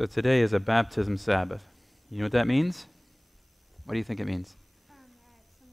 So today is a baptism Sabbath. You know what that means? What do you think it means? Um, uh,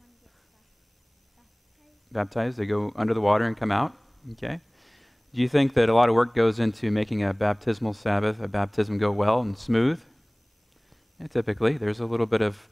baptized. Baptized, they go under the water and come out. Okay. Do you think that a lot of work goes into making a baptismal Sabbath, a baptism go well and smooth? Yeah, typically, there's a little bit of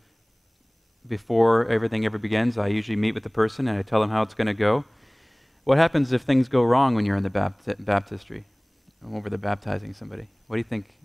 before everything ever begins. I usually meet with the person and I tell them how it's going to go. What happens if things go wrong when you're in the bapti- baptistry? Over the baptizing somebody. What do you think?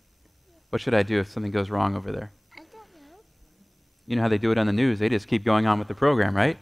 What should I do if something goes wrong over there? I don't know. You know how they do it on the news. They just keep going on with the program, right?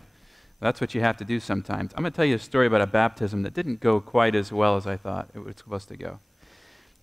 That's what you have to do sometimes. I'm going to tell you a story about a baptism that didn't go quite as well as I thought it was supposed to go.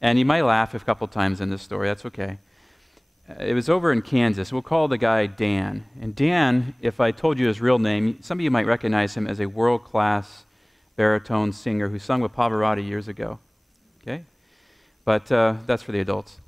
And you might laugh a couple times in this story. That's okay. Uh, It was over in Kansas. We'll call the guy Dan. And Dan, if I told you his real name, some of you might recognize him as a world class baritone singer who sung with Pavarotti years ago. Okay? But uh, that's for the adults.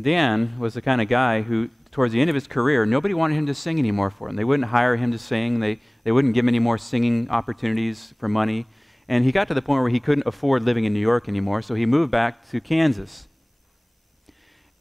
Dan was the kind of guy who, towards the end of his career, nobody wanted him to sing anymore for him. They wouldn't hire him to sing, they, they wouldn't give him any more singing opportunities for money. And he got to the point where he couldn't afford living in New York anymore, so he moved back to Kansas.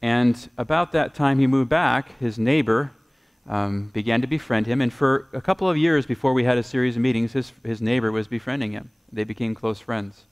And about that time he moved back, his neighbor um, began to befriend him. And for a couple of years before we had a series of meetings, his, his neighbor was befriending him. They became close friends.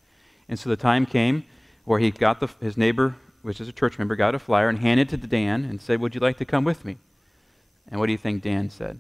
And so the time came where he got the, his neighbor, which is a church member, got a flyer and handed it to Dan and said, Would you like to come with me? And what do you think Dan said?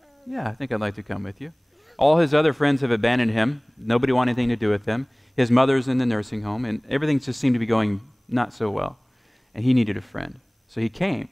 Um, yeah, I think I'd like to come with you. All his other friends have abandoned him. Nobody wanted anything to do with him. His mother's in the nursing home, and everything just seemed to be going not so well. And he needed a friend. So he came.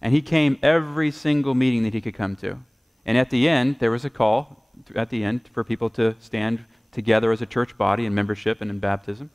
And he came every single meeting that he could come to. And at the end, there was a call at the end for people to stand together as a church body in membership and in baptism.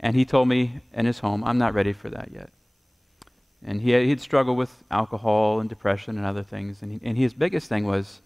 And he told me in his home, I'm not ready for that yet. And he had, he'd struggled with alcohol and depression and other things. And, he, and his biggest thing was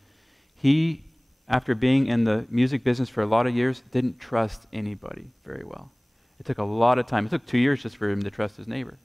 he, after being in the music business for a lot of years, didn't trust anybody very well. It took a lot of time. It took two years just for him to trust his neighbor.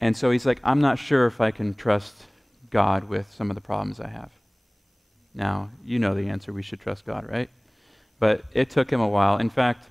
And so he's like, I'm not sure if I can trust God with some of the problems I have. Now, you know the answer. We should trust God, right? But it took him a while. In fact,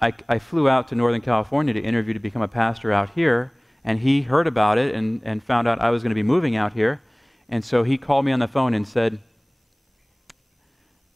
I, I flew out to Northern California to interview to become a pastor out here, and he heard about it and, and found out I was going to be moving out here. And so he called me on the phone and said,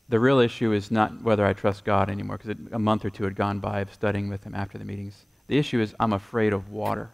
The real issue is not whether I trust God anymore, because a month or two had gone by of studying with him after the meetings. The issue is I'm afraid of water.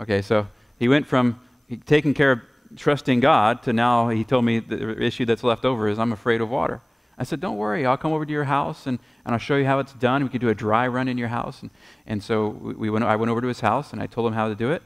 Okay, so he went from taking care of trusting God to now he told me the issue that's left over is I'm afraid of water. I said, Don't worry, I'll come over to your house and, and I'll show you how it's done. We could do a dry run in your house. And, and so we, we went, I went over to his house and I told him how to do it.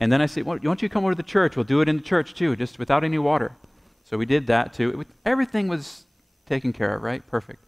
And then I said, well, Why don't you come over to the church? We'll do it in the church too, just without any water. So we did that too. It, everything was taken care of, right? Perfect.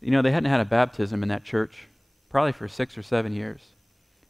You know, they hadn't had a baptism in that church probably for six or seven years.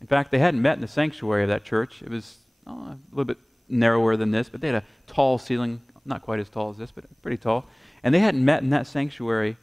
In fact, they hadn't met in the sanctuary of that church. It was oh, a little bit narrower than this, but they had a tall ceiling, not quite as tall as this, but pretty tall. And they hadn't met in that sanctuary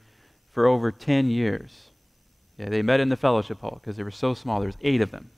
for over 10 years. Yeah, they met in the fellowship hall because they were so small. There was eight of them.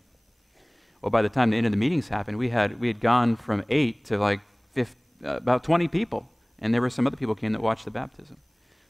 Well, by the time the end of the meetings happened, we had, we had gone from eight to like 50, uh, about 20 people. And there were some other people came that watched the baptism.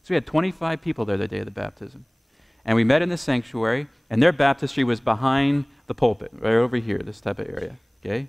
So we had 25 people there the day of the baptism. And we met in the sanctuary, and their baptistry was behind the pulpit, right over here, this type of area. Okay?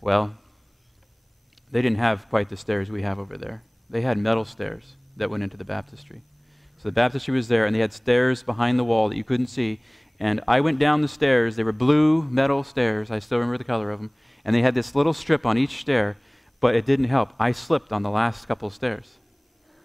Well, they didn't have quite the stairs we have over there. They had metal stairs that went into the baptistry. So the baptistry was there, and they had stairs behind the wall that you couldn't see. And I went down the stairs. They were blue metal stairs. I still remember the color of them. And they had this little strip on each stair, but it didn't help. I slipped on the last couple of stairs.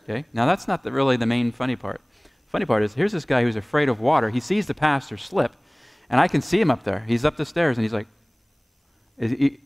Okay? Now, that's not the, really the main funny part. Funny part is, here's this guy who's afraid of water. He sees the pastor slip, and I can see him up there. He's up the stairs, and he's like, is, he,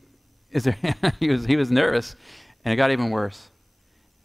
is there, he, was, he was nervous, and it got even worse.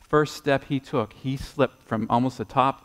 First step he took, he slipped from almost the top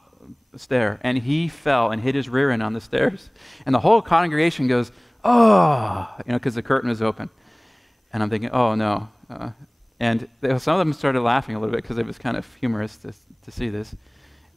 stair, and he fell and hit his rear end on the stairs. And the whole congregation goes, oh, you know, because the curtain was open. And I'm thinking, oh, no. Uh, and they, some of them started laughing a little bit because it was kind of humorous to, to see this.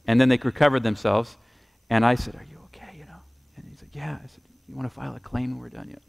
And then they recovered themselves. And I said, Are you okay? You know? And he said, Yeah. I said, You want to file a claim when we're done yet?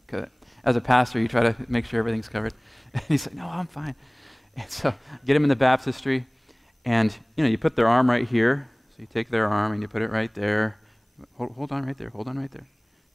As a pastor, you try to make sure everything's covered. And he said, No, I'm fine. And so get him in the baptistry. And, you know, you put their arm right here. So you take their arm and you put it right there. Hold, hold on right there. Hold on right there.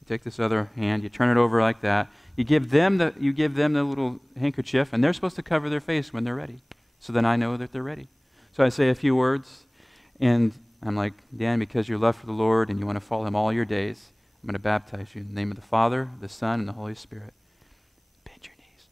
You take this other hand, you turn it over like that. You give them the, you give them the little handkerchief, and they're supposed to cover their face when they're ready. So then I know that they're ready. So I say a few words, and I'm like, Dan, because your love for the Lord and you want to follow him all your days, I'm going to baptize you in the name of the Father, the Son, and the Holy Spirit. Bend your knees.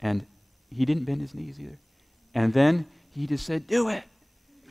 And he didn't bend his knees either. And then he just said, Do it.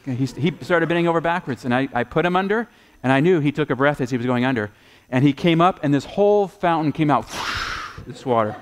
He, he started bending over backwards, and I, I put him under, and I knew he took a breath as he was going under. And he came up, and this whole fountain came out, this water.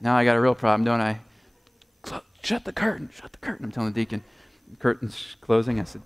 now I got a real problem, don't I? Shut the curtain, shut the curtain. I'm telling the deacon. The curtain's closing. I said,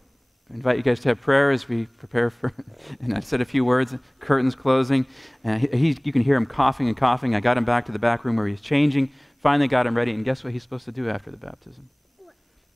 I invite you guys to have prayer as we prepare for. and I said a few words. Curtains closing, and he, you can hear him coughing and coughing. I got him back to the back room where he's changing. Finally got him ready, and guess what he's supposed to do after the baptism?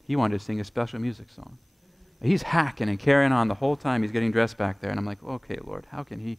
He wanted to sing a special music song. He's hacking and carrying on the whole time he's getting dressed back there, and I'm like, okay, Lord, how can he?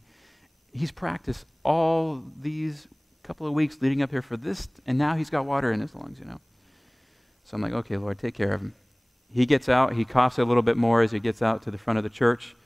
He's practiced all these couple of weeks leading up here for this, and now he's got water in his lungs, you know. So I'm like, okay, Lord, take care of him. He gets out, he coughs a little bit more as he gets out to the front of the church.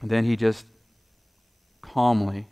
And then he just calmly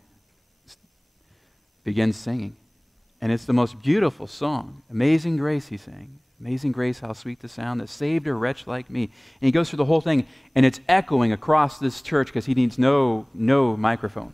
begins singing. And it's the most beautiful song. Amazing Grace, he sang. Amazing Grace, how sweet the sound that saved a wretch like me. And he goes through the whole thing, and it's echoing across this church because he needs no, no microphone.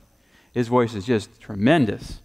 His voice is just tremendous.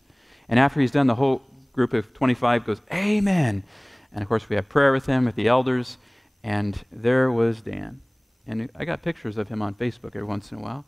And after he's done, the whole group of 25 goes, Amen. And of course, we have prayer with him, with the elders. And there was Dan. And I got pictures of him on Facebook every once in a while.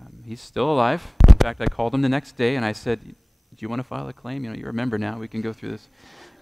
Um, he's still alive. In fact, I called him the next day and I said, Do you want to file a claim? You know, you remember now. We can go through this.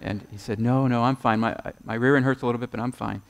And he said, No, no, I'm fine. My, my rear end hurts a little bit, but I'm fine.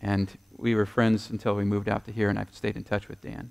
And we were friends until we moved out to here, and I've stayed in touch with Dan.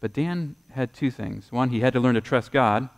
But Dan had two things. One, he had to learn to trust God,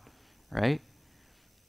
right?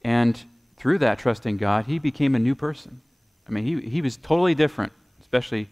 And through that trusting God, he became a new person. I mean, he, he was totally different, especially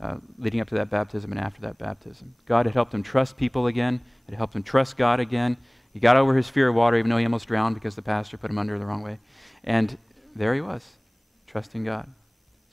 uh, leading up to that baptism and after that baptism. God had helped him trust people again, it helped him trust God again. He got over his fear of water, even though he almost drowned because the pastor put him under the wrong way. And there he was, trusting God.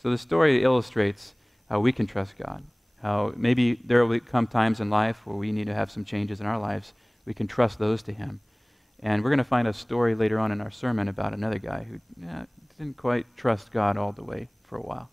So the story illustrates how we can trust God. How maybe there will come times in life where we need to have some changes in our lives. We can trust those to Him. And we're going to find a story later on in our sermon about another guy who didn't quite trust God all the way for a while.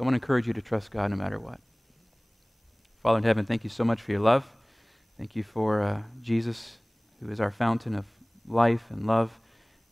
So I want to encourage you to trust God no matter what. Father in heaven, thank you so much for your love. Thank you for uh, Jesus, who is our fountain of life and love.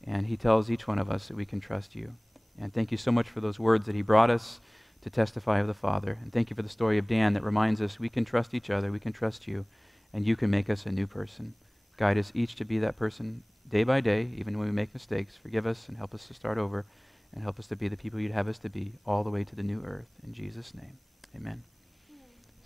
And he tells each one of us that we can trust you. And thank you so much for those words that he brought us to testify of the Father. And thank you for the story of Dan that reminds us we can trust each other, we can trust you, and you can make us a new person. Guide us each to be that person day by day, even when we make mistakes. Forgive us and help us to start over and help us to be the people you'd have us to be all the way to the new earth. In Jesus' name, amen.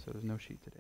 So there's no sheet today.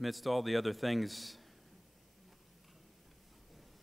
Amidst all the other things,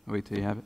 wait till you have it.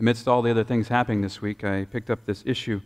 Amidst all the other things happening this week, I picked up this issue,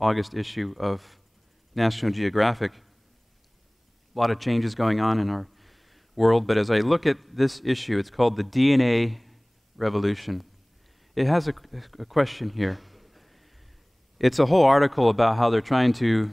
August issue of National Geographic a lot of changes going on in our world, but as I look at this issue, it's called the DNA revolution. It has a, a question here. It's a whole article about how they're trying to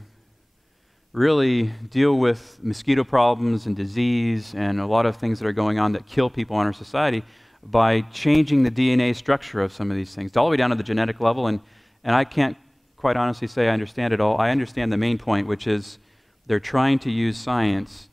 really deal with mosquito problems and disease and a lot of things that are going on that kill people in our society by changing the DNA structure of some of these things, all the way down to the genetic level. And, and I can't quite honestly say I understand it all. I understand the main point, which is they're trying to use science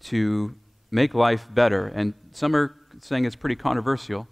to make life better. And some are saying it's pretty controversial.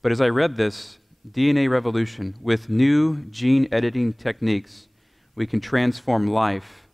But as I read this, DNA revolution, with new gene editing techniques, we can transform life,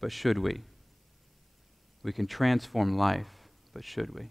but should we? We can transform life, but should we?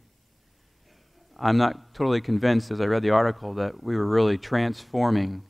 I'm not totally convinced as I read the article that we were really transforming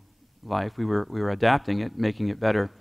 life. We were, we were adapting it, making it better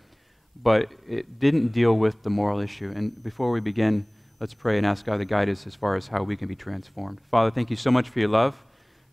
but it didn't deal with the moral issue. And before we begin, let's pray and ask God to guide us as far as how we can be transformed. Father, thank you so much for your love.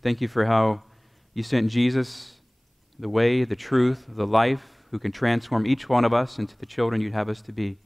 Thank you for how you sent Jesus, the way, the truth, the life, who can transform each one of us into the children you'd have us to be.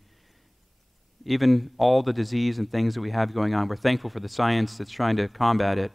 Even all the disease and things that we have going on, we're thankful for the science that's trying to combat it,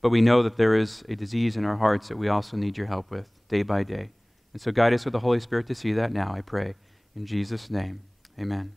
but we know that there is a disease in our hearts that we also need your help with day by day. And so guide us with the Holy Spirit to see that now, I pray. In Jesus' name, amen.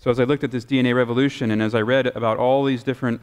So as I looked at this DNA revolution and as I read about all these different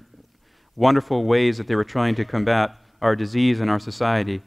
wonderful ways that they were trying to combat our disease and our society,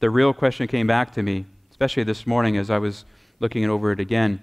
the real question came back to me, especially this morning as I was looking over it again.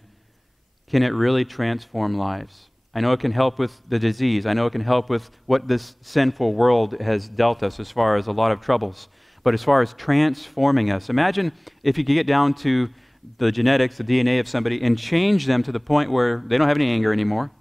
Can it really transform lives? I know it can help with the disease. I know it can help with what this sinful world has dealt us as far as a lot of troubles. But as far as transforming us, imagine if you could get down to the genetics, the DNA of somebody, and change them to the point where they don't have any anger anymore.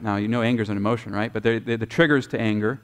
Now, you know anger is an emotion, right? But they're, they're the triggers to anger.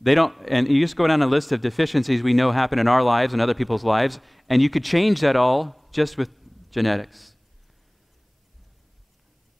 They don't, and you just go down a list of deficiencies we know happen in our lives and other people's lives, and you could change that all just with genetics.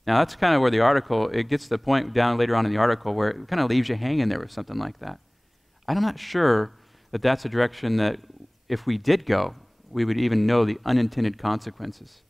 Now, that's kind of where the article, it gets to the point down later on in the article where it kind of leaves you hanging there with something like that. I'm not sure that that's a direction that if we did go, we would even know the unintended consequences.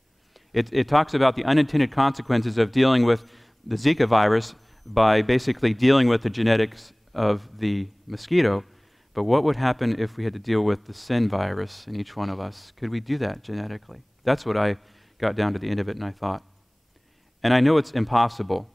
It, it talks about the unintended consequences of dealing with the Zika virus by basically dealing with the genetics of the mosquito. But what would happen if we had to deal with the sin virus in each one of us? Could we do that genetically? That's what I got down to the end of it and I thought. And I know it's impossible.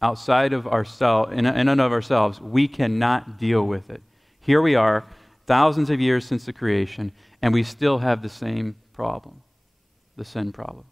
Outside of ourselves, in and of ourselves, we cannot deal with it. Here we are, thousands of years since the creation, and we still have the same problem the sin problem.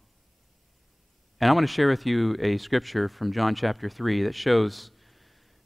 And I want to share with you a scripture from John chapter 3 that shows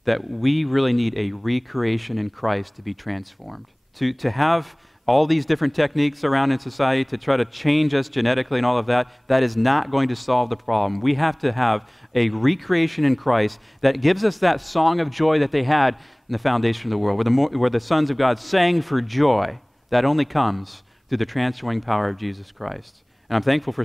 that we really need a recreation in Christ to be transformed. To, to have all these different techniques around in society to try to change us genetically and all of that, that is not going to solve the problem. We have to have a recreation in Christ that gives us that song of joy that they had in the foundation of the world, where the, where the sons of God sang for joy. That only comes through the transforming power of Jesus Christ. And I'm thankful for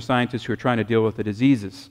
scientists who are trying to deal with the diseases.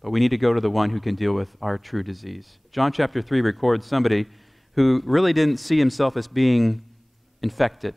But we need to go to the one who can deal with our true disease. John chapter 3 records somebody who really didn't see himself as being infected.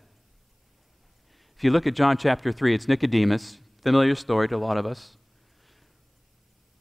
If you look at John chapter 3, it's Nicodemus, familiar story to a lot of us.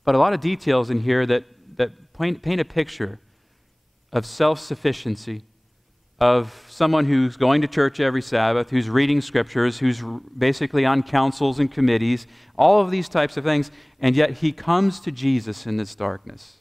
But a lot of details in here that, that paint, paint a picture of self sufficiency, of someone who's going to church every Sabbath, who's reading scriptures, who's basically on councils and committees, all of these types of things, and yet he comes to Jesus in this darkness.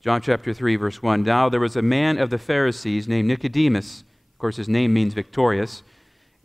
John chapter 3, verse 1. Now there was a man of the Pharisees named Nicodemus of course, his name means victorious.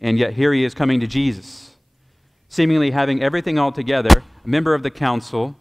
And yet here he is coming to Jesus, seemingly having everything all together, a member of the council,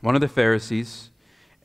one of the Pharisees,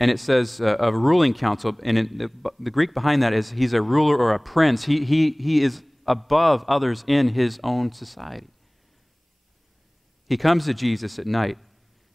and it says uh, a ruling council. And the, the, Greek behind that is he's a ruler or a prince. He, he, he is above others in his own society. He comes to Jesus at night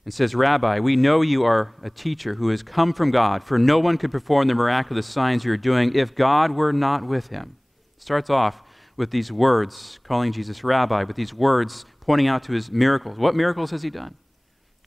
and says, Rabbi, we know you are a teacher who has come from God, for no one could perform the miraculous signs you are doing if God were not with him. Starts off with these words, calling Jesus Rabbi, with these words pointing out to his miracles. What miracles has he done?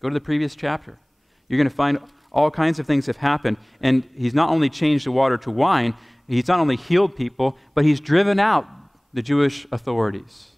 Go to the previous chapter. You're going to find all kinds of things have happened. And he's not only changed the water to wine, he's not only healed people, but he's driven out the Jewish authorities.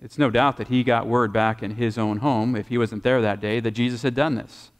It's no doubt that he got word back in his own home, if he wasn't there that day, that Jesus had done this.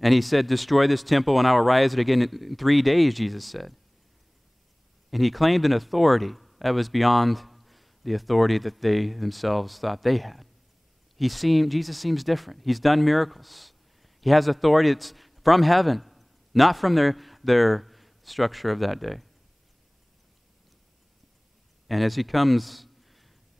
And he said, Destroy this temple, and I will rise it again in three days, Jesus said. And he claimed an authority that was beyond the authority that they themselves thought they had. He seemed, Jesus seems different. He's done miracles. He has authority that's from heaven, not from their, their structure of that day. And as he comes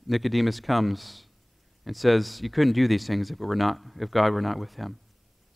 Nicodemus comes and says, You couldn't do these things if, it were not, if God were not with him.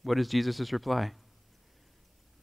What is Jesus' reply?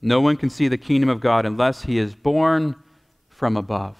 No one can see the kingdom of God unless he is born from above.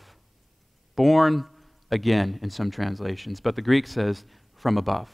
Born again in some translations, but the Greek says from above.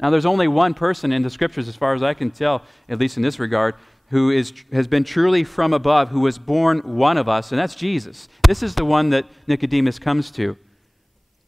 Now, there's only one person in the scriptures, as far as I can tell, at least in this regard, who is, has been truly from above, who was born one of us, and that's Jesus. This is the one that Nicodemus comes to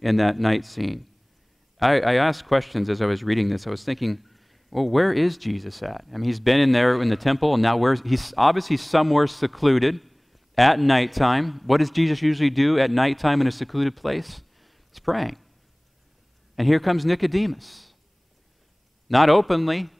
in that night scene. I, I asked questions as I was reading this. I was thinking, well, where is Jesus at? I mean, he's been in there in the temple, and now where's he's obviously somewhere secluded at nighttime. What does Jesus usually do at nighttime in a secluded place? He's praying. And here comes Nicodemus. Not openly,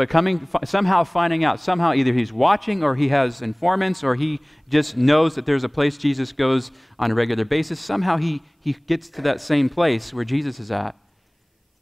but coming somehow finding out somehow either he's watching or he has informants or he just knows that there's a place jesus goes on a regular basis. Somehow he, he gets to that same place where jesus is at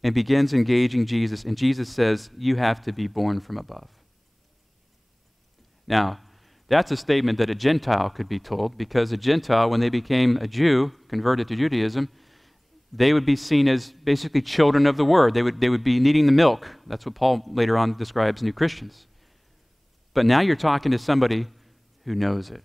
and begins engaging jesus and jesus says you have to be born from above. Now that's a statement that a gentile could be told because a gentile when they became a jew converted to judaism they would be seen as basically children of the Word. They would, they would be needing the milk. That's what Paul later on describes new Christians. But now you're talking to somebody who knows it,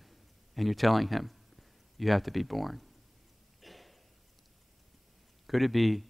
and you're telling him, you have to be born. Could it be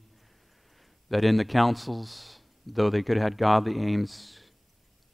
that in the councils, though they could have had godly aims,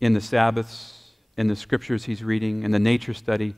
in the Sabbaths, in the scriptures he's reading, in the nature study,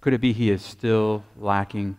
could it be he is still lacking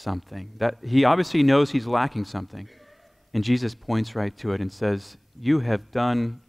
something. That he obviously knows he's lacking something. And Jesus points right to it and says, You have done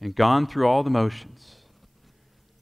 and gone through all the motions,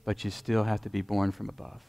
but you still have to be born from above.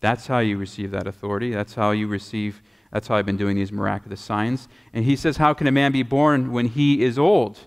That's how you receive that authority. That's how you receive, that's how I've been doing these miraculous signs. And he says, How can a man be born when he is old?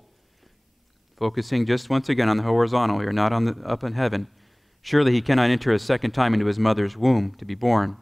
Focusing just once again on the horizontal here, not on the up in heaven. Surely he cannot enter a second time into his mother's womb to be born.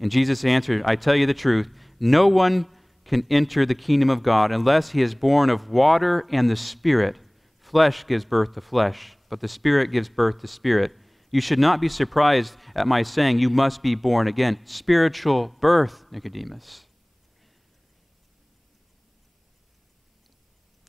And Jesus answered, I tell you the truth, no one can enter the kingdom of God unless he is born of water and the Spirit. Flesh gives birth to flesh, but the Spirit gives birth to spirit. You should not be surprised at my saying, You must be born again. Spiritual birth, Nicodemus.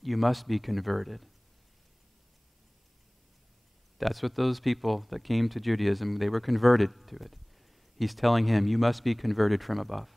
You must be converted. That's what those people that came to Judaism, they were converted to it. He's telling him, You must be converted from above.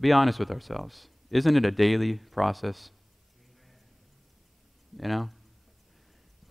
Be honest with ourselves. Isn't it a daily process? You know?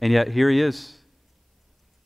And yet, here he is,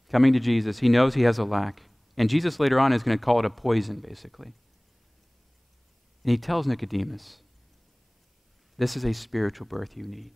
coming to Jesus. He knows he has a lack. And Jesus later on is going to call it a poison, basically. And he tells Nicodemus, This is a spiritual birth you need.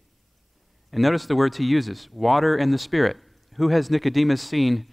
And notice the words he uses water and the Spirit who has Nicodemus seen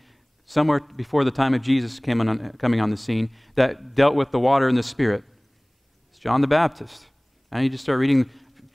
somewhere before the time of Jesus came on, coming on the scene that dealt with the water and the Spirit? It's John the Baptist. I need to start reading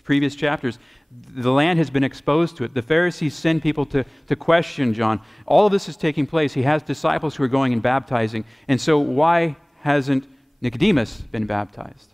previous chapters. The land has been exposed to it. The Pharisees send people to, to question John. All of this is taking place. He has disciples who are going and baptizing. And so, why hasn't Nicodemus been baptized?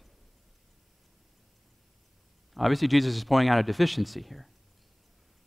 Obviously, Jesus is pointing out a deficiency here.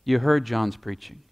You heard John's preaching.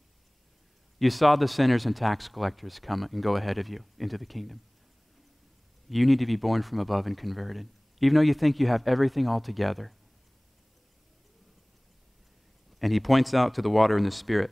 You saw the sinners and tax collectors come and go ahead of you into the kingdom. You need to be born from above and converted, even though you think you have everything all together. And he points out to the water and the Spirit.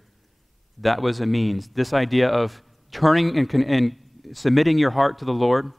That was a means. This idea of turning and, and submitting your heart to the Lord,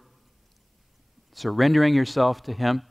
surrendering yourself to Him,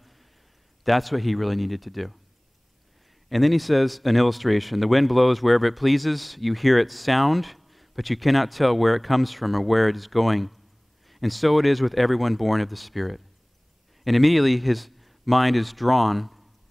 that's what he really needed to do. And then he says an illustration The wind blows wherever it pleases, you hear its sound but you cannot tell where it comes from or where it is going. And so it is with everyone born of the Spirit. And immediately his mind is drawn,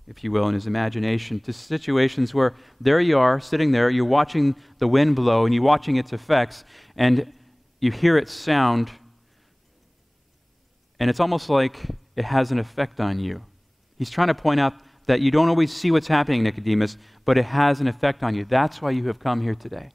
if you will, in his imagination to situations where there you are, sitting there, you're watching the wind blow and you're watching its effects, and you hear its sound, and it's almost like it has an effect on you. He's trying to point out that you don't always see what's happening, Nicodemus, but it has an effect on you. That's why you have come here today.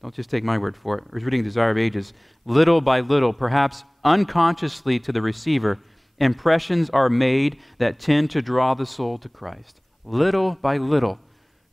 Don't just take my word for it. I was reading Desire of Ages. Little by little, perhaps unconsciously to the receiver, impressions are made that tend to draw the soul to Christ. Little by little,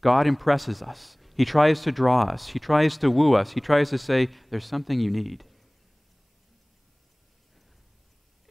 God impresses us. He tries to draw us. He tries to woo us. He tries to say, There's something you need.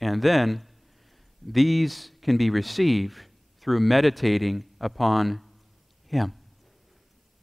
And then these can be received through meditating upon Him.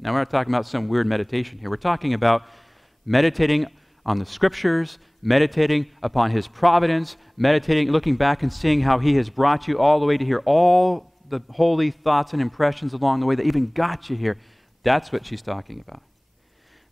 Now, we're not talking about some weird meditation here. We're talking about meditating on the scriptures, meditating upon his providence, meditating, looking back and seeing how he has brought you all the way to here, all the holy thoughts and impressions along the way that even got you here. That's what she's talking about.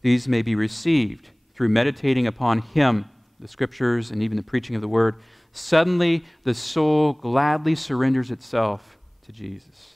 These may be received through meditating upon him, the scriptures, and even the preaching of the word. Suddenly, the soul gladly surrenders itself to Jesus.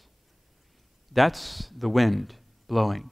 That's the wind blowing.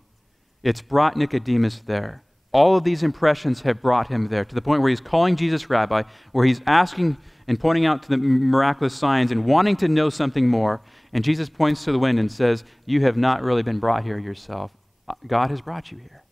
It's brought Nicodemus there. All of these impressions have brought him there to the point where he's calling Jesus rabbi, where he's asking and pointing out to the miraculous signs and wanting to know something more. And Jesus points to the wind and says, You have not really been brought here yourself. Uh, God has brought you here.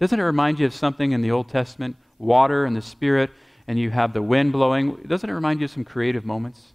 Doesn't it remind you of something in the Old Testament? Water and the Spirit, and you have the wind blowing. Doesn't it remind you of some creative moments?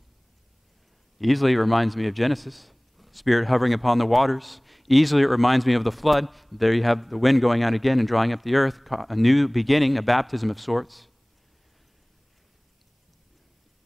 Easily reminds me of Genesis, Spirit hovering upon the waters. Easily, it reminds me of the flood. There you have the wind going out again and drawing up the earth, a new beginning, a baptism of sorts.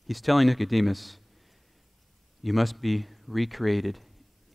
He's telling Nicodemus, You must be recreated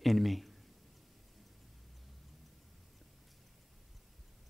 in me.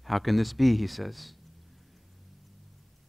How can this be? He says.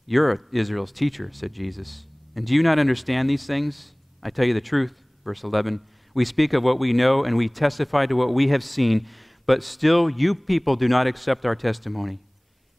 You're Israel's teacher, said Jesus. And do you not understand these things? I tell you the truth. Verse 11. We speak of what we know and we testify to what we have seen, but still you people do not accept our testimony.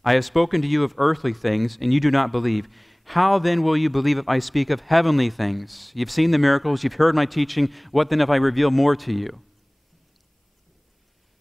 I have spoken to you of earthly things, and you do not believe. How then will you believe if I speak of heavenly things? You've seen the miracles, you've heard my teaching. What then if I reveal more to you?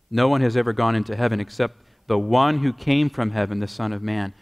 No one has ever gone into heaven except the one who came from heaven, the Son of Man.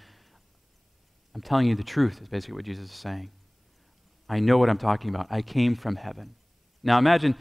I'm telling you the truth, is basically what Jesus is saying. I know what I'm talking about. I came from heaven. Now imagine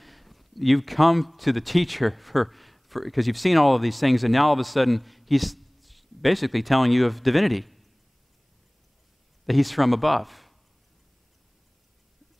you've come to the teacher for, because you've seen all of these things, and now all of a sudden he's basically telling you of divinity, that he's from above.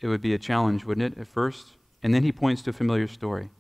It would be a challenge, wouldn't it, at first? And then he points to a familiar story.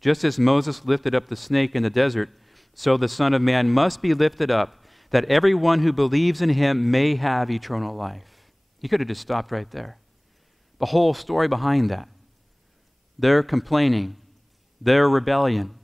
Just as Moses lifted up the snake in the desert, so the Son of Man must be lifted up, that everyone who believes in him may have eternal life. He could have just stopped right there. The whole story behind that their complaining, their rebellion,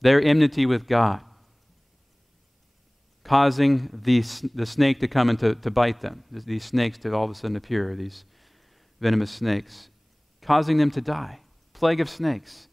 their enmity with God, causing the, the snake to come and to, to bite them, these snakes to all of a sudden appear, these venomous snakes, causing them to die. Plague of snakes.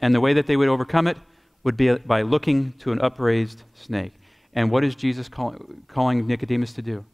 And the way that they would overcome it would be uh, by looking to an upraised snake. And what is Jesus call, calling Nicodemus to do?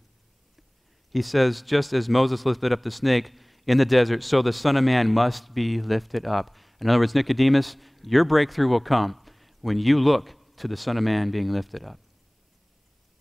He says, just as Moses lifted up the snake, in the desert, so the Son of Man must be lifted up. In other words, Nicodemus, your breakthrough will come when you look to the Son of Man being lifted up.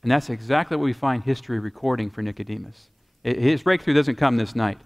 And that's exactly what we find history recording for Nicodemus. His breakthrough doesn't come this night.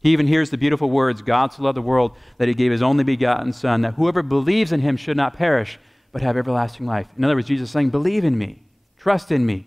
He even hears the beautiful words God so loved the world that he gave his only begotten Son, that whoever believes in him should not perish, but have everlasting life. In other words, Jesus is saying, Believe in me, trust in me.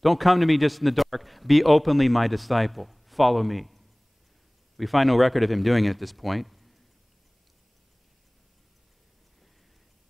Don't come to me just in the dark. Be openly my disciple. Follow me. We find no record of him doing it at this point.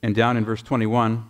And down in verse 21,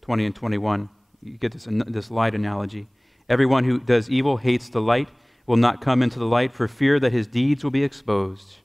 20 and 21, you get this, this light analogy. Everyone who does evil hates the light, will not come into the light for fear that his deeds will be exposed.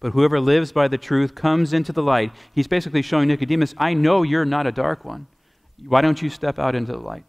But whoever lives by the truth comes into the light. He's basically showing Nicodemus, I know you're not a dark one. Why don't you step out into the light?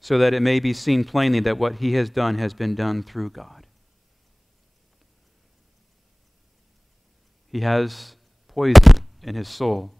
So that it may be seen plainly that what he has done has been done through God. He has poison in his soul.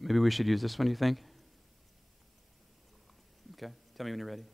Maybe we should use this one, you think? Okay, tell me when you're ready.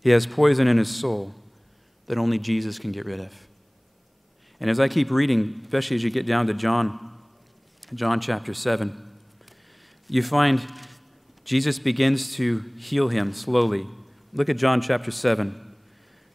He has poison in his soul that only Jesus can get rid of. And as I keep reading, especially as you get down to John, John chapter 7, you find Jesus begins to heal him slowly. Look at John chapter 7.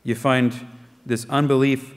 You find this unbelief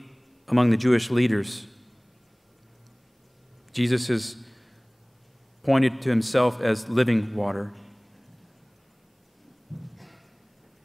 among the Jewish leaders. Jesus has pointed to himself as living water.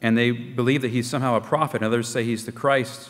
And they believe that he's somehow a prophet. Others say he's the Christ.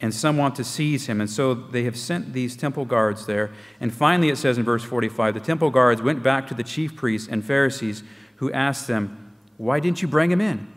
And some want to seize him. And so they have sent these temple guards there. And finally, it says in verse 45 the temple guards went back to the chief priests and Pharisees who asked them, Why didn't you bring him in?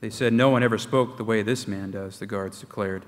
They said, No one ever spoke the way this man does, the guards declared.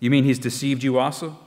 You mean he's deceived you also?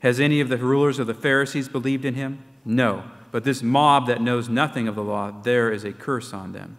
Has any of the rulers of the Pharisees believed in him? No. But this mob that knows nothing of the law, there is a curse on them.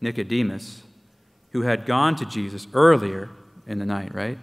Nicodemus, who had gone to Jesus earlier in the night, right?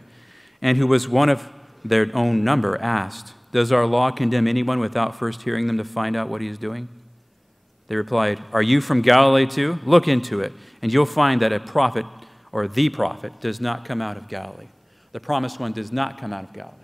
And who was one of their own number, asked, Does our law condemn anyone without first hearing them to find out what he is doing? They replied, Are you from Galilee too? Look into it, and you'll find that a prophet or the prophet does not come out of Galilee. The promised one does not come out of Galilee.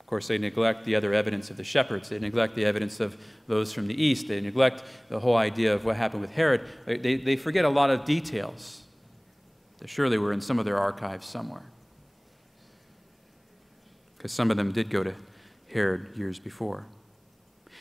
Of course, they neglect the other evidence of the shepherds. They neglect the evidence of those from the east. They neglect the whole idea of what happened with Herod. They, they forget a lot of details that surely were in some of their archives somewhere. Because some of them did go to Herod years before.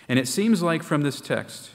And it seems like from this text,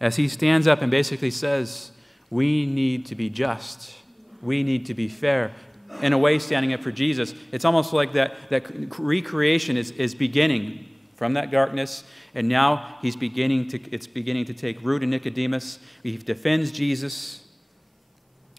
as he stands up and basically says, We need to be just, we need to be fair, in a way, standing up for Jesus, it's almost like that, that recreation is, is beginning from that darkness, and now he's beginning to, it's beginning to take root in Nicodemus. He defends Jesus,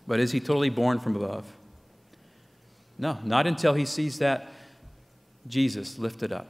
but is he totally born from above? No, not until he sees that Jesus lifted up.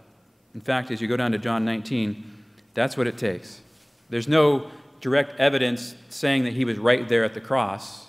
In fact, as you go down to John 19, that's what it takes. There's no direct evidence saying that he was right there at the cross.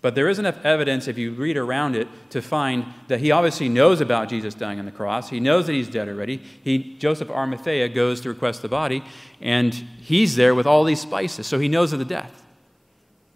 But there is enough evidence, if you read around it, to find that he obviously knows about Jesus dying on the cross. He knows that he's dead already. He, Joseph Arimathea goes to request the body, and he's there with all these spices, so he knows of the death.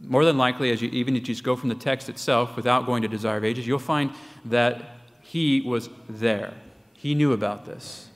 More than likely, as you, even if you just go from the text itself without going to Desire of Ages, you'll find that he was there. He knew about this.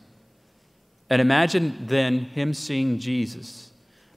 And imagine then him seeing Jesus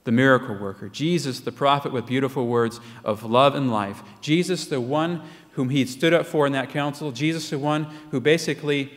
the miracle worker, Jesus, the prophet with beautiful words of love and life, Jesus, the one whom he stood up for in that council, Jesus, the one who basically,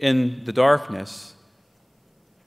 in the darkness,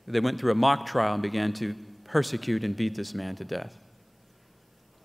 they went through a mock trial and began to persecute and beat this man to death,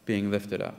being lifted up.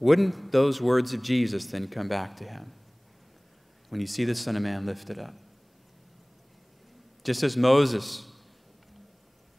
Wouldn't those words of Jesus then come back to him when you see the Son of Man lifted up? Just as Moses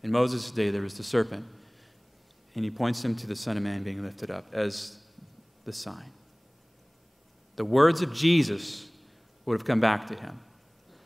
in Moses' day, there was the serpent, and he points him to the Son of Man being lifted up as the sign. The words of Jesus would have come back to him.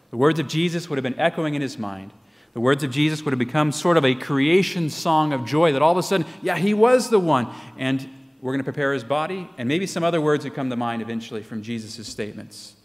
The words of Jesus would have been echoing in his mind. The words of Jesus would have become sort of a creation song of joy that all of a sudden, yeah, he was the one. And we're going to prepare his body. And maybe some other words would come to mind eventually from Jesus' statements.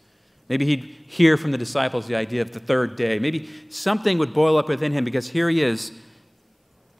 Maybe he'd hear from the disciples the idea of the third day. Maybe something would boil up within him because here he is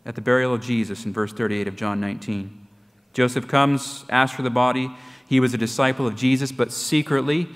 at the burial of Jesus in verse 38 of John 19. Joseph comes, asks for the body. He was a disciple of Jesus, but secretly.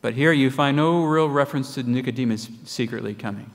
But here you find no real reference to Nicodemus secretly coming.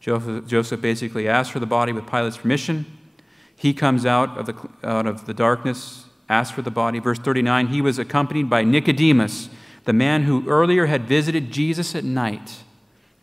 Joseph basically asks for the body with Pilate's permission. He comes out of the, out of the darkness, asks for the body. Verse 39 he was accompanied by Nicodemus, the man who earlier had visited Jesus at night.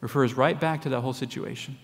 Refers right back to that whole situation.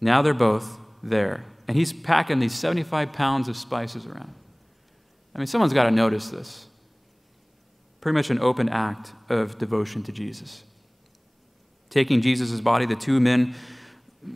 Now they're both there. And he's packing these 75 pounds of spices around. I mean, someone's got to notice this. Pretty much an open act of devotion to Jesus. Taking Jesus' body, the two men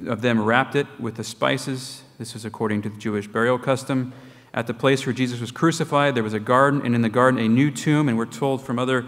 of them wrapped it with the spices. This was according to the Jewish burial custom. At the place where Jesus was crucified, there was a garden, and in the garden, a new tomb. And we're told from other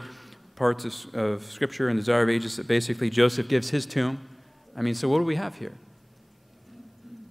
parts of, of Scripture and the Desire of Ages that basically Joseph gives his tomb. I mean, so what do we have here?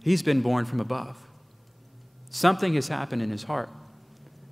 He's been born from above. Something has happened in his heart.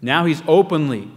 Now he's openly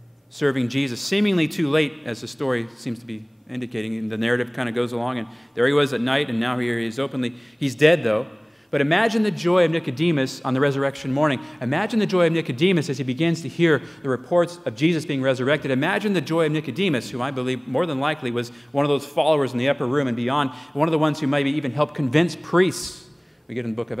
serving Jesus, seemingly too late, as the story seems to be indicating. And the narrative kind of goes along, and there he was at night, and now here he is openly. He's dead, though. But imagine the joy of Nicodemus on the resurrection morning. Imagine the joy of Nicodemus as he begins to hear the reports of Jesus being resurrected. Imagine the joy of Nicodemus, who I believe more than likely was one of those followers in the upper room and beyond, one of the ones who maybe even helped convince priests we get in the book of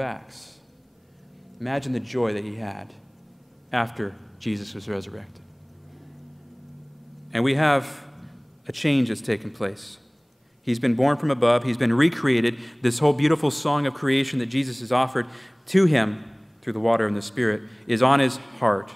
Acts. Imagine the joy that he had after Jesus was resurrected. And we have a change that's taken place. He's been born from above, he's been recreated. This whole beautiful song of creation that Jesus has offered to him through the water and the Spirit is on his heart.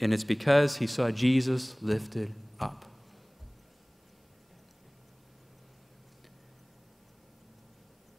And it's because he saw Jesus lifted up.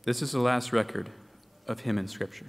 This is the last record of him in Scripture.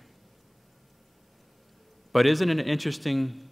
But isn't it an interesting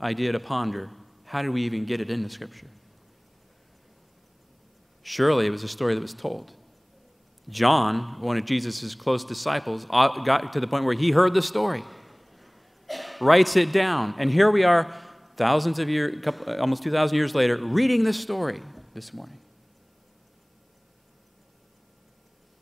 idea to ponder? How did we even get it in the Scripture? Surely it was a story that was told. John, one of Jesus' close disciples, uh, got to the point where he heard the story, writes it down, and here we are, thousands of years, almost 2,000 years later, reading this story this morning.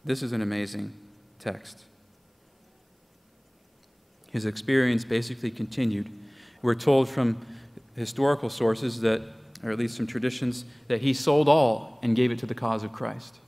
This is an amazing text. His experience basically continued. We're told from historical sources that or at least some traditions, that he sold all and gave it to the cause of Christ.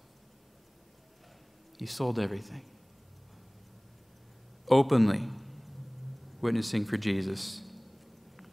He sold everything. Openly witnessing for Jesus,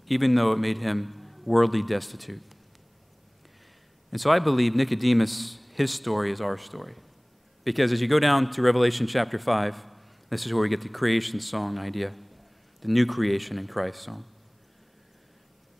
even though it made him worldly destitute. And so I believe Nicodemus, his story is our story. Because as you go down to Revelation chapter 5, this is where we get the creation song idea, the new creation in Christ song.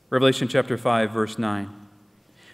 Revelation chapter 5, verse 9.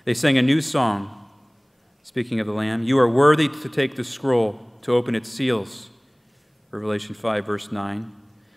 They sang a new song, speaking of the Lamb. You are worthy to take the scroll, to open its seals. Revelation 5, verse 9.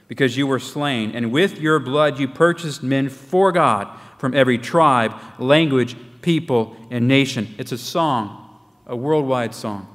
Because you were slain, and with your blood you purchased men for God from every tribe, language, people, and nation. It's a song, a worldwide song.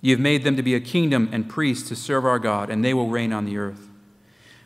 You've made them to be a kingdom and priests to serve our God, and they will reign on the earth.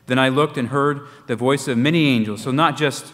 Then I looked and heard the voice of many angels, so not just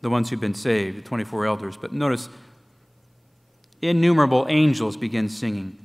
the ones who've been saved, the 24 elders, but notice innumerable angels begin singing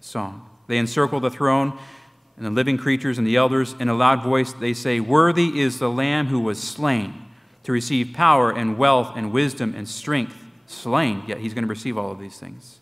song. They encircle the throne and the living creatures and the elders. In a loud voice, they say, Worthy is the Lamb who was slain to receive power and wealth and wisdom and strength. Slain, yet he's going to receive all of these things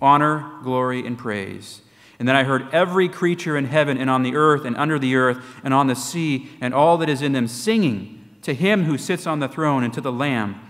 honor, glory, and praise. And then I heard every creature in heaven and on the earth and under the earth and on the sea and all that is in them singing to him who sits on the throne and to the Lamb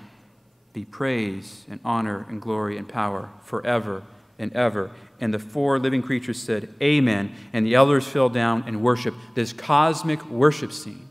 be praise and honor and glory and power forever and ever. And the four living creatures said, Amen. And the elders fell down and worshiped this cosmic worship scene.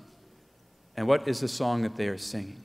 And what is the song that they are singing?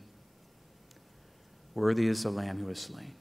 Worthy is the Lamb who was slain.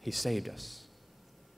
He saved us.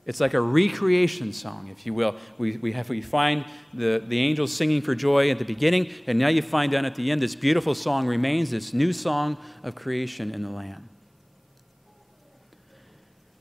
It's like a recreation song, if you will. We, we, have, we find the, the angels singing for joy at the beginning, and now you find down at the end this beautiful song remains, this new song of creation in the Lamb.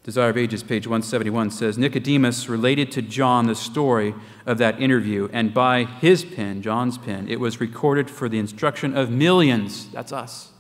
Desire of Ages, page 171, says Nicodemus related to John the story of that interview, and by his pen, John's pen, it was recorded for the instruction of millions. That's us.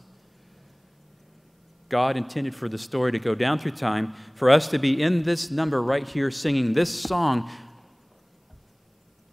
God intended for the story to go down through time, for us to be in this number right here singing this song.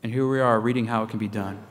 And here we are reading how it can be done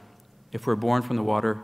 if we're born from the water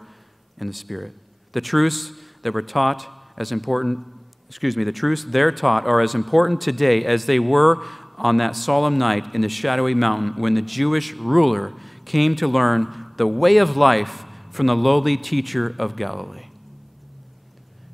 and the Spirit. The truths that were taught as important excuse me, the truths they're taught are as important today as they were on that solemn night in the shadowy mountain when the Jewish ruler came to learn the way of life from the lowly teacher of Galilee.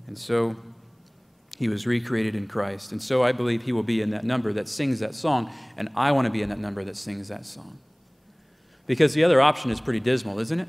And so he was recreated in Christ. And so I believe he will be in that number that sings that song, and I want to be in that number that sings that song. Because the other option is pretty dismal, isn't it?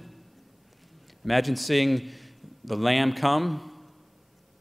Imagine seeing the Lamb come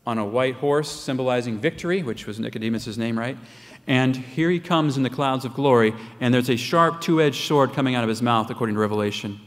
on a white horse, symbolizing victory, which was Nicodemus' name, right? And here he comes in the clouds of glory, and there's a sharp two edged sword coming out of his mouth, according to Revelation.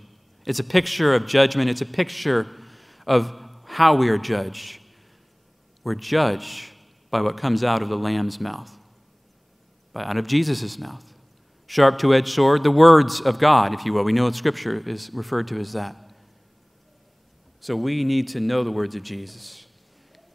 It's a picture of judgment, it's a picture of how we are judged. We're judged by what comes out of the Lamb's mouth, by out of Jesus' mouth. Sharp two edged sword, the words of God, if you will. We know Scripture is referred to as that. So we need to know the words of Jesus.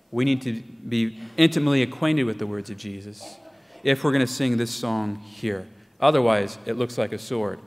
We need to be intimately acquainted with the words of Jesus if we're going to sing this song here. Otherwise, it looks like a sword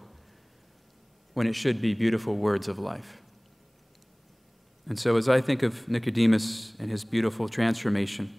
when it should be beautiful words of life. And so, as I think of Nicodemus and his beautiful transformation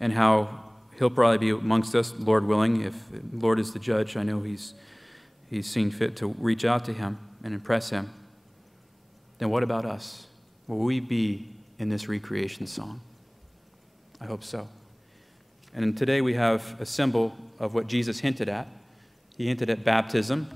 and how he'll probably be amongst us, Lord willing, if Lord is the judge, I know he's, he's seen fit to reach out to him and impress him. Then, what about us? Will we be in this recreation song? I hope so. And today we have a symbol of what Jesus hinted at. He hinted at baptism,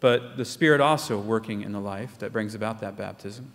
but the Spirit also working in the life that brings about that baptism.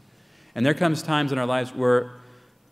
And there comes times in our lives where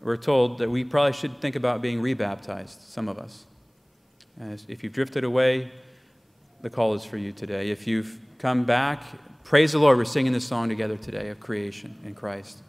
we're told that we probably should think about being rebaptized, some of us. As if you've drifted away, the call is for you today. If you've come back, praise the Lord. We're singing this song together today of creation in Christ.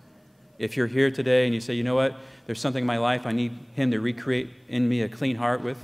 If you're here today and you say, you know what, there's something in my life I need Him to recreate in me a clean heart with,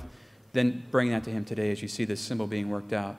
then bring that to Him today as you see this symbol being worked out.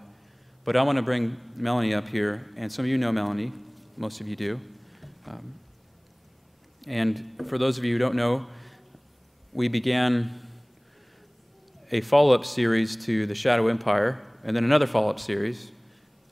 But I want to bring Melanie up here, and some of you know Melanie, most of you do. Um, and for those of you who don't know, we began a follow up series to the Shadow Empire, and then another follow up series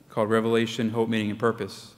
called Revelation, Hope, Meaning, and Purpose.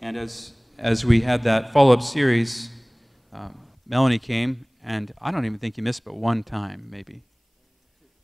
And as as we had that follow up series, um, Melanie came, and I don't even think you missed but one time, maybe.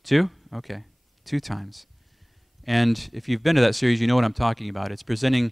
Two? Okay, two times. And if you've been to that series, you know what I'm talking about. It's presenting,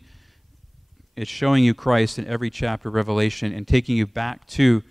it's showing you Christ in every chapter of Revelation and taking you back to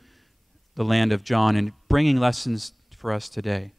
the land of John and bringing lessons for us today.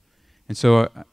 And so, uh,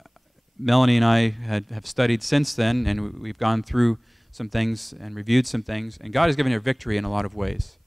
Melanie and I had, have studied since then, and we've gone through some things and reviewed some things, and God has given her victory in a lot of ways.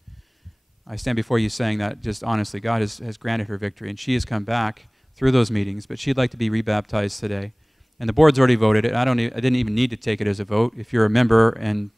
I stand before you saying that just honestly, God has, has granted her victory, and she has come back through those meetings, but she'd like to be rebaptized today. And the board's already voted it. I, don't, I didn't even need to take it as a vote. If you're a member and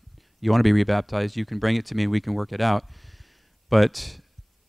you want to be rebaptized, you can bring it to me and we can work it out. But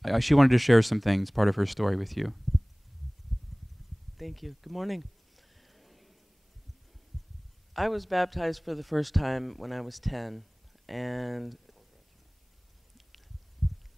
I, she wanted to share some things, part of her story with you. Thank you. Good morning. I was baptized for the first time when I was 10 and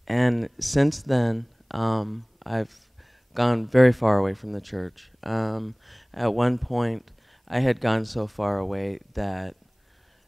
and since then um, I've gone very far away from the church. Um, at one point, I had gone so far away that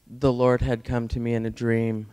the Lord had come to me in a dream,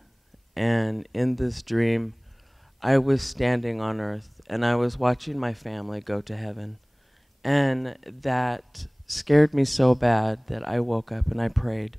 and in this dream, I was standing on earth and I was watching my family go to heaven. And that scared me so bad that I woke up and I prayed.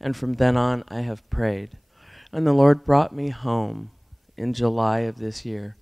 And from then on, I have prayed. And the Lord brought me home in July of this year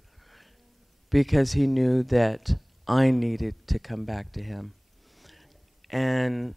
because He knew that I needed to come back to Him. And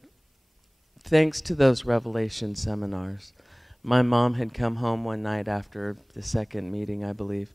thanks to those revelation seminars, my mom had come home one night after the second meeting, I believe,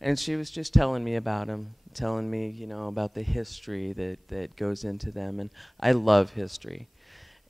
and she was just telling me about them, telling me, you know, about the history that, that goes into them. And I love history.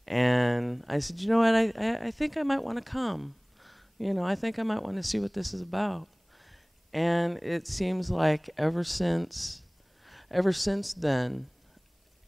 And I said, you know what, I, I, I think I might want to come. You know, I think I might want to see what this is about. And it seems like ever since, ever since then,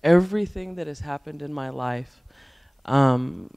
everything that has happened in my life um,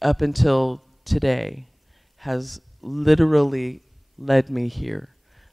up until today has literally led me here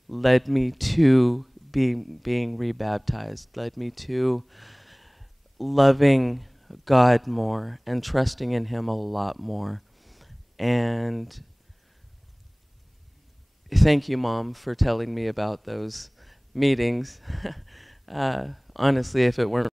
led me to being, being rebaptized, led me to loving God more and trusting in Him a lot more. And thank you, Mom, for telling me about those meetings. uh, honestly, if it weren't